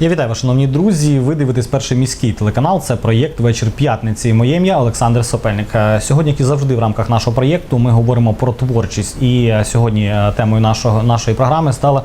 Я вітаю шановні друзі. Ви дивитесь перший міський телеканал. Це проєкт Вечір п'ятниці. Моє ім'я Олександр Сопельник. Е, Сьогодні, як і завжди, в рамках нашого проєкту ми говоримо про творчість. І е, сьогодні е, темою нашого нашої програми стала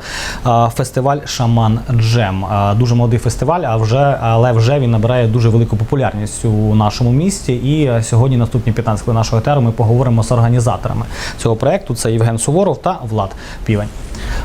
фестиваль Шаман Джем. Дуже молодий фестиваль, а вже але вже він набирає дуже велику популярність у нашому місті. І сьогодні, наступні 15 хвилин нашого етеру, ми поговоримо з організаторами цього проєкту. Це Євген Суворов та Влад Півень.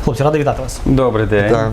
Хлопці, радий вітати вас. Добрий день. Так.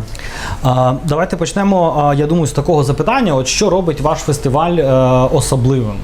А, Давайте почнемо. Я думаю, з такого запитання: от що робить ваш фестиваль е, особливим?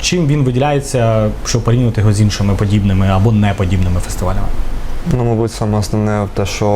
Чим він виділяється, щоб порівнювати його з іншими подібними або неподібними фестивалями? Ну, мабуть, саме основне те, що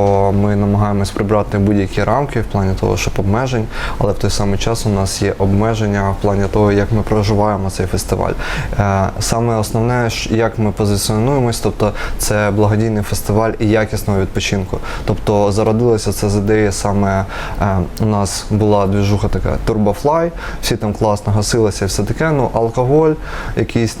ми намагаємось прибрати будь-які рамки в плані того, щоб обмежень, але в той самий час у нас є обмеження в плані того, як ми проживаємо цей фестиваль. Е, Саме основне, як ми позиціонуємось, тобто це благодійний фестиваль і якісного відпочинку. Тобто зародилося це з ідеї саме е, у нас була двіжуха така Турбофлай, всі там класно гасилися і все таке. Ну, алкоголь, якийсь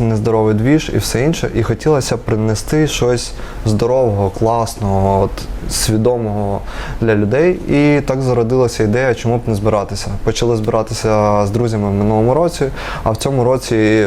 нездоровий двіж і все інше. І хотілося принести щось здорового, класного, от, свідомого для людей. І так зародилася ідея, чому б не збиратися. Почали збиратися з друзями в минулому році, а в цьому році.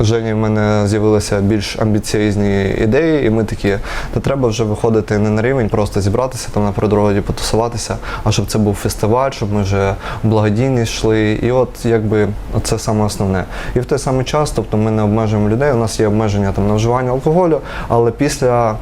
Жені в мене з'явилися більш амбіційні ідеї, і ми такі, та треба вже виходити не на рівень, просто зібратися там на природі, потусуватися, а щоб це був фестиваль, щоб ми вже благодійність йшли. І от якби це саме основне. І в той самий час, тобто ми не обмежуємо людей, у нас є обмеження там на вживання алкоголю, але після.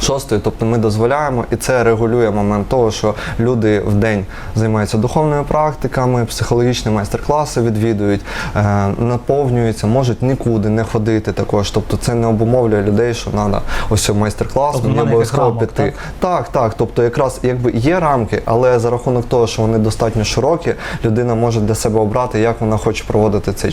Шостої, тобто ми дозволяємо, і це регулює момент того, що люди в день займаються духовними практиками, психологічні майстер-класи відвідують, е, наповнюються, можуть нікуди не ходити також. Тобто це не обумовлює людей, що треба ось майстер-клас, Тобто мені обов'язково піти. Так, так. Тобто, якраз якби є рамки, але за рахунок того, що вони достатньо широкі, людина може для себе обрати, як вона хоче проводити цей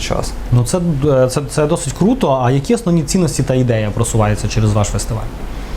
час. Ну це, е, це, це досить круто. А які основні цінності та ідея просуваються через ваш фестиваль?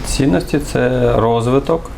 Цінності це розвиток,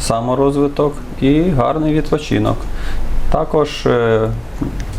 саморозвиток і гарний відпочинок. Також е,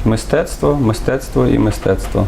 мистецтво, мистецтво і мистецтво.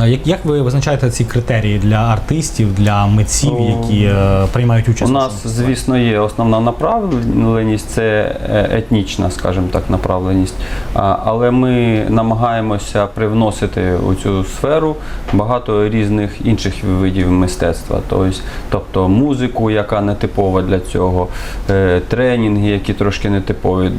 Е, Як, як ви визначаєте ці критерії для артистів, для митців, Ну, які е, приймають У нас, звісно, є основна направленість, це е, етнічна, скажімо так, направленість. Але ми намагаємося привносити у цю сферу багато різних інших видів мистецтва. Тобто, тобто музику, яка не типова для цього, е, тренінги, які трошки не типові,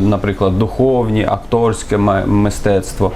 наприклад, духовні, акторське мистецтво,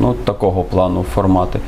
ну, такого плану формати.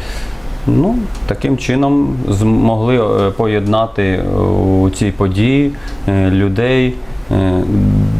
Ну, таким чином змогли е, поєднати е, у цій події е, людей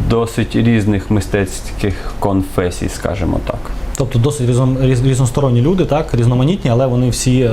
досить різних мистецьких конфесій, скажімо так. Тобто досить різно, різносторонні люди, так, різноманітні, але вони всі е,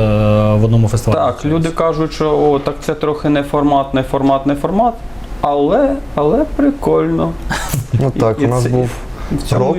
в одному фестивалі. Так, люди кажуть, що о, так це трохи не формат, не формат, не формат, але, але прикольно. Ну так, І у нас це- був В цьому Рок.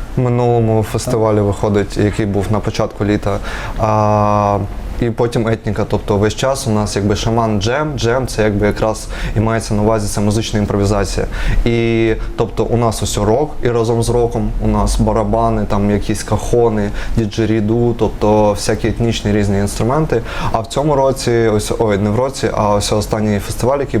Минулому фестивалі виходить, який був на початку літа. А, і потім етніка, тобто весь час у нас якби шаман джем. Джем це якби якраз і мається на увазі це музична імпровізація. І тобто у нас ось рок, і разом з роком у нас барабани, там якісь кахони, діджеріду, тобто всякі етнічні різні інструменти. А в цьому році, ось ой, не в році, а ось останній фестиваль, який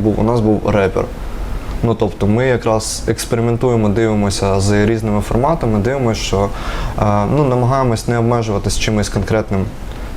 був, у нас був репер. Ну тобто ми якраз експериментуємо, дивимося з різними форматами, дивимося, що е, ну, намагаємось не обмежуватись чимось конкретним.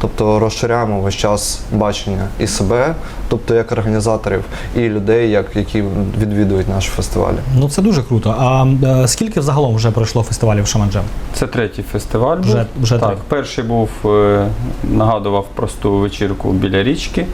Тобто розширяємо весь час бачення і себе, тобто як організаторів, і людей, як, які відвідують наші фестивалі. Ну це дуже круто. А е, скільки взагалом вже пройшло фестивалів Шаманджем? Це третій фестиваль. Вже- був. вже так, три. перший був, е, нагадував просту вечірку біля річки.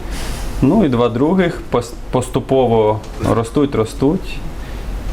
Ну і два других пос- поступово ростуть, ростуть.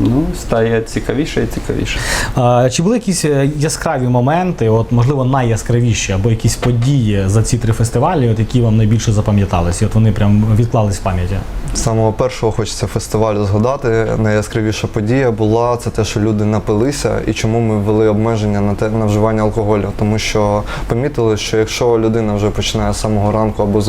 Ну, стає цікавіше і цікавіше. А, Чи були якісь е, яскраві моменти, от можливо найяскравіші, або якісь події за ці три фестивалі, от які вам найбільше запам'ятались? От вони прям відклались в пам'яті. Самого першого хочеться фестивалю згадати. Найяскравіша подія була це те, що люди напилися, і чому ми ввели обмеження на те на вживання алкоголю. Тому що помітили, що якщо людина вже починає з самого ранку або з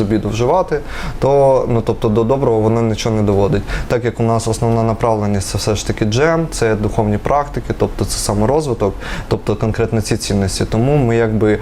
обіду вживати, то ну тобто до доброго воно нічого не доводить. Так як у нас основна направленість це все ж таки джем, це духовні практики, тобто це саморозвиток, тобто конкретно ці цінності. Тому ми якби е,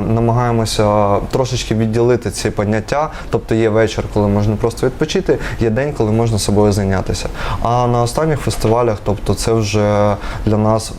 намагаємося трошечки відділити ці поняття. Тобто є вечір, коли можна просто відпочити, є день, коли можна собою зайнятися. А на останніх фестивалях, тобто, це вже для нас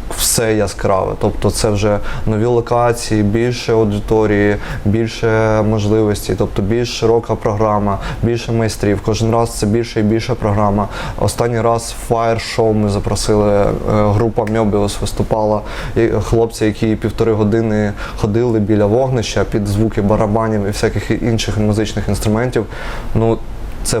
все яскраве. Тобто це вже нові локації, більше аудиторії, більше можливостей, тобто більш широка програма, більше майстрів. Кожен раз це більше і більше програма. Останній раз Show ми запросили, е, група Мьобіус виступала. І хлопці, які півтори години ходили біля вогнища під звуки барабанів і всяких інших музичних інструментів. Ну, це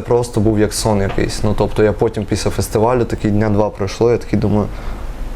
просто був як сон якийсь. Ну тобто я потім після фестивалю, такі дня два пройшло, я такий думаю,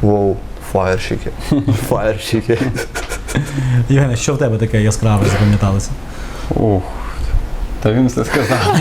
воу, фаєрщики. Фаєрщики. Євгене, що в тебе таке яскраве запам'яталося? Ух, та він все сказав.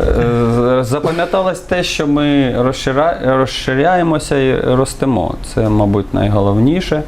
Е, Запам'яталось те, що ми розширяємося і ростемо. Це, мабуть, найголовніше.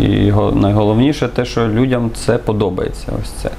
І найголовніше те, що людям це подобається. Ось це.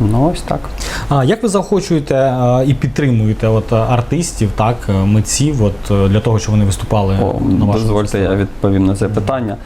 Ну, ось так. А як ви заохочуєте е, і підтримуєте от е, артистів, так, е, митців, от для того, щоб вони виступали О, на вашому дозвольте, фестивалі? я відповім на це питання.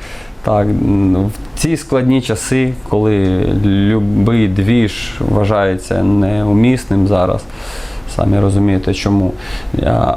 Так, в ці складні часи, коли будь-який двіж вважається неумісним зараз, самі розумієте чому.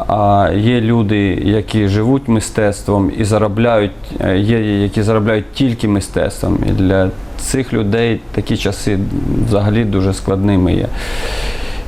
А є люди, які живуть мистецтвом і заробляють, е, є які заробляють тільки мистецтвом. І для цих людей такі часи взагалі дуже складними є.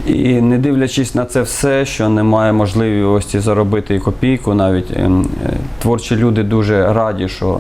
І не дивлячись на це все, що немає можливості заробити і копійку, навіть ем, е, творчі люди дуже раді, що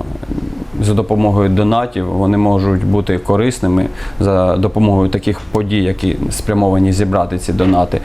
за допомогою донатів вони можуть бути корисними за допомогою таких подій, які спрямовані зібрати ці донати.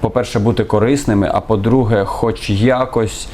По-перше, бути корисними, а по-друге, хоч якось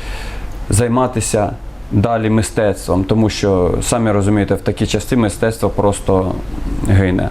займатися далі мистецтвом, тому що самі розумієте, в такі часи мистецтво просто гине.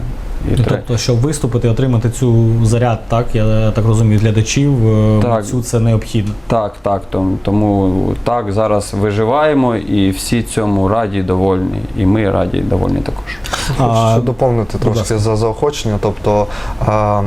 І Ну, Тобто, щоб виступити, отримати цю заряд, так, я так розумію, глядачів, е, Так. цю це необхідно. Так, так. Тому, тому так зараз виживаємо і всі цьому раді і довольні. І ми раді довольні також. А, доповнити трошки за заохочення. Тобто, а,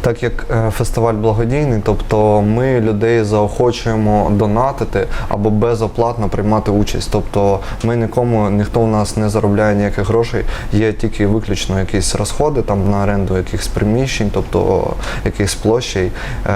так як е, фестиваль благодійний, тобто ми людей заохочуємо донатити або безоплатно приймати участь. Тобто ми нікому, ніхто у нас не заробляє ніяких грошей, є тільки виключно якісь розходи там на оренду якихось приміщень, тобто якихось площей, е,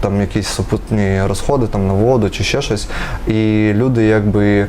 там якісь супутні розходи там на воду чи ще щось. І люди якби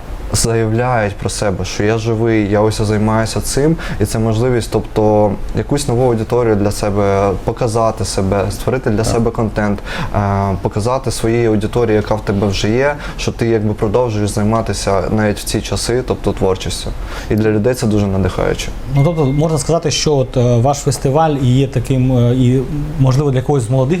заявляють про себе, що я живий, я ось займаюся цим, і це можливість, тобто якусь нову аудиторію для себе показати себе, створити для себе контент, е, показати своїй аудиторії, яка в тебе вже є, що ти якби продовжуєш займатися навіть в ці часи, тобто творчістю. І для людей це дуже надихаюче. Ну, тобто можна сказати, що от е, ваш фестиваль і є таким, е, і можливо для когось з молодих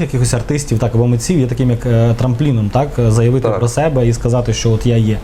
якихось артистів, так або митців, є таким як трампліном, так заявити Так. про себе і сказати, що от я є.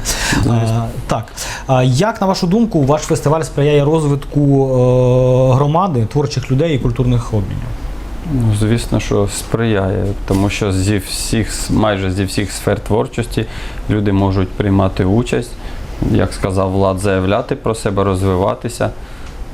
А, так, як на вашу думку, ваш фестиваль сприяє розвитку е, громади, творчих людей і культурних обмінів? Ну, звісно, що сприяє, тому що зі всіх, майже зі всіх сфер творчості люди можуть приймати участь, як сказав Влад, заявляти про себе, розвиватися.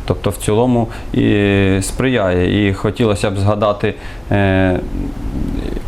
Тобто в цілому і сприяє. І хотілося б згадати е,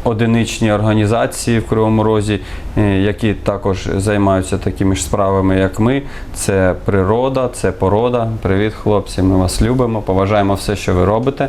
одиничні організації в Кривому Розі, е, які також займаються такими ж справами, як ми. Це природа, це порода. Привіт, хлопці! Ми вас любимо, поважаємо все, що ви робите.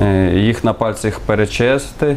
Е, Їх на пальцях перечести,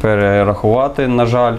перерахувати, на жаль.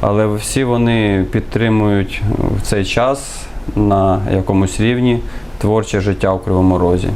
Але всі вони підтримують в цей час на якомусь рівні творче життя у Кривому Розі.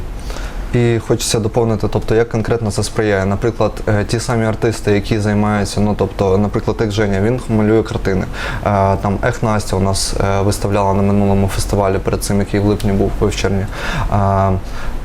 І хочеться доповнити, тобто як конкретно це сприяє. Наприклад, е, ті самі артисти, які займаються, ну тобто, наприклад, як Женя, він малює картини. Е, Там Ех Настя у нас е, виставляла на минулому фестивалі перед цим, який в липні був в червні.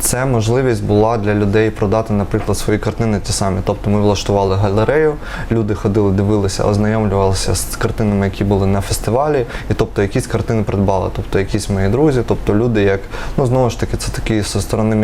Це можливість була для людей продати, наприклад, свої картини ті самі. Тобто ми влаштували галерею, люди ходили, дивилися, ознайомлювалися з картинами, які були на фестивалі, і тобто якісь картини придбали. Тобто якісь мої друзі, тобто люди, як ну знову ж таки, це такі зі сторони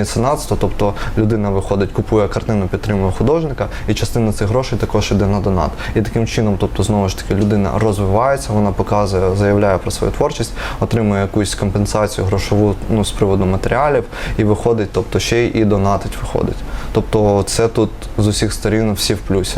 меценатства, тобто людина виходить, купує картину, підтримує художника, і частина цих грошей також йде на донат. І таким чином, тобто, знову ж таки, людина розвивається, вона показує, заявляє про свою творчість, отримує якусь компенсацію грошову ну, з приводу матеріалів і виходить, тобто ще й і донатить виходить. Тобто це тут з усіх сторін всі в плюсі.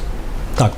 Так,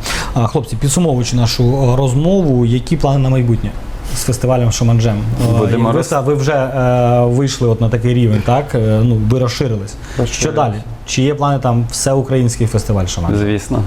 хлопці, підсумовуючи нашу розмову, які плани на майбутнє з фестивалем Шаманджем? Е, Будемо ви, роз- ви вже е, вийшли от на такий рівень, так? Е, ну, ви розширились. Що далі? Чи є плани там всеукраїнський фестиваль Шоманджем? Звісно.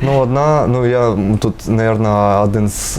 Ну, одна, ну я тут, мабуть, один з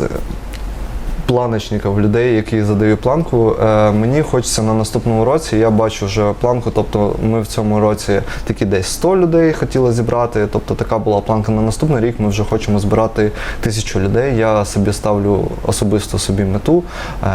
планочників людей, які задаю планку. Е, мені хочеться на наступному році, я бачу вже планку, тобто ми в цьому році такі десь 100 людей хотіли зібрати. Тобто така була планка на наступний рік. Ми вже хочемо збирати тисячу людей. Я собі ставлю особисто собі мету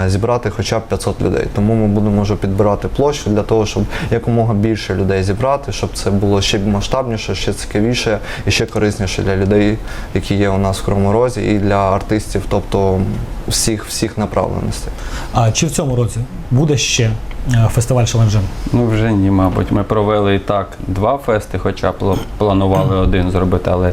е, зібрати хоча б 500 людей. Тому ми будемо вже підбирати площу для того, щоб якомога більше людей зібрати, щоб це було ще масштабніше, ще цікавіше і ще корисніше для людей, які є у нас в Кривому Розі, і для артистів, тобто всіх всіх направленостей. А чи в цьому році буде ще е, фестиваль Шаленджем? Ну вже ні, мабуть. Ми провели і так два фести, хоча планували один зробити, але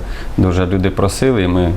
дуже люди просили, і ми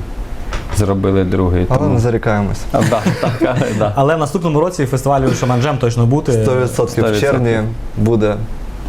зробили другий. Але тому- не зарікаємось. А, да, так, але, да. Але в наступному році фестивалю Шаленджем точно буде. 100% в червні буде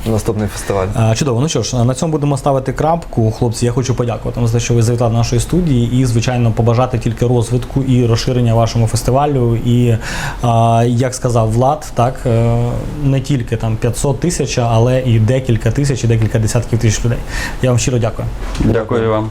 наступний фестиваль. А, Чудово, ну що ж, на цьому будемо ставити крапку. Хлопці, я хочу подякувати вам за те, що ви завітали до нашої студії і, звичайно, побажати тільки розвитку і розширення вашому фестивалю. І а, як сказав Влад, так е, не тільки там 500 тисяч, але і декілька тисяч, і декілька десятків тисяч людей. Я вам щиро дякую. Дякую вам.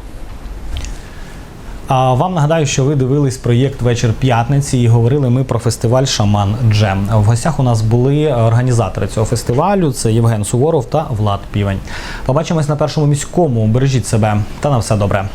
А вам нагадаю, що ви дивились проєкт Вечір п'ятниці і говорили ми про фестиваль Шаман Джем. В гостях у нас були організатори цього фестивалю: це Євген Суворов та Влад Півень. Побачимось на першому міському. Бережіть себе та на все добре.